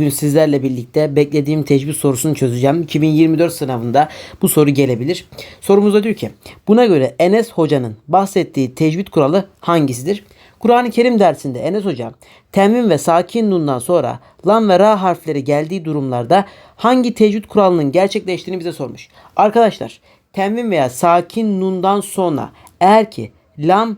Bugün sizlerle birlikte beklediğim tecvid sorusunu çözeceğim. 2024 sınavında bu soru gelebilir. Sorumuzda diyor ki buna göre Enes Hoca'nın bahsettiği tecvid kuralı hangisidir? Kur'an-ı Kerim dersinde Enes Hoca temvin ve sakin nundan sonra lam ve ra harfleri geldiği durumlarda hangi tecvid kuralının gerçekleştiğini bize sormuş. Arkadaşlar temvin veya sakin nundan sonra eğer ki lam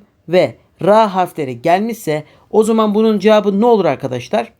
ve ra harfleri gelmişse o zaman bunun cevabı ne olur arkadaşlar?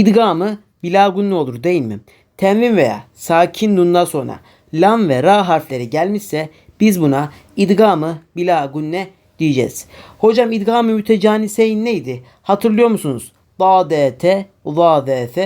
İdgamı bilagunne olur değil mi? Tenvin veya sakin nundan sonra lam ve ra harfleri gelmişse biz buna idgamı bilagunne diyeceğiz. Hocam idgamı mütecaniseyn neydi? Hatırlıyor musunuz? Da za dt,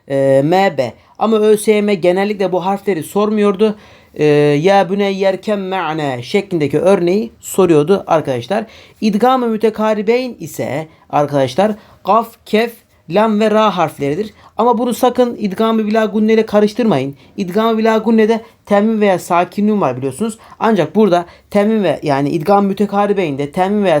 e, mb. Ama ÖSYM genellikle bu harfleri sormuyordu. E, ya büne yerken ma'ne şeklindeki örneği soruyordu arkadaşlar. İdgamı mütekaribeyn ise arkadaşlar kaf, kef, lam ve ra harfleridir. Ama bunu sakın idgam-ı bila gunne ile karıştırmayın. İdgam-ı bila gunne'de temin veya sakin nun var biliyorsunuz. Ancak burada temin ve yani idgam mütekaribeyinde temin veya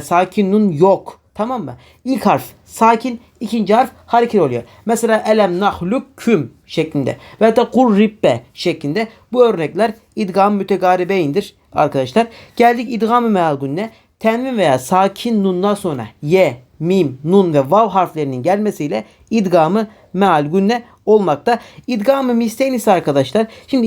sakin nun yok. Tamam mı? İlk harf sakin, ikinci harf hareket oluyor. Mesela elem nahluküm şeklinde veya da kurribbe şeklinde bu örnekler idgam mütekaribeyindir arkadaşlar. Geldik idgam-ı meal gunne. Tenvin veya sakin nundan sonra ye, mim, nun ve vav harflerinin gelmesiyle idgamı meal günne olmakta. İdgamı misteyn ise arkadaşlar. Şimdi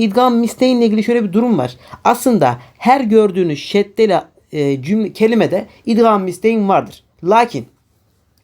idgam misteyn ile ilgili şöyle bir durum var. Aslında her gördüğünüz şeddeli e, cümle, kelimede idgam misteyn vardır. Lakin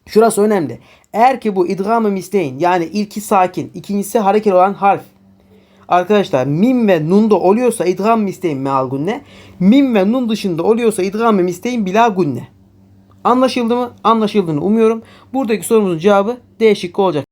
şurası önemli. Eğer ki bu idgamı misteyn yani ilki sakin, ikincisi hareket olan harf Arkadaşlar mim ve nunda oluyorsa idgam misteyn meal gunne. Mim ve nun dışında oluyorsa idgam misteyn bila gunne. Anlaşıldı mı? Anlaşıldığını umuyorum. Buradaki sorumuzun cevabı D şıkkı olacak.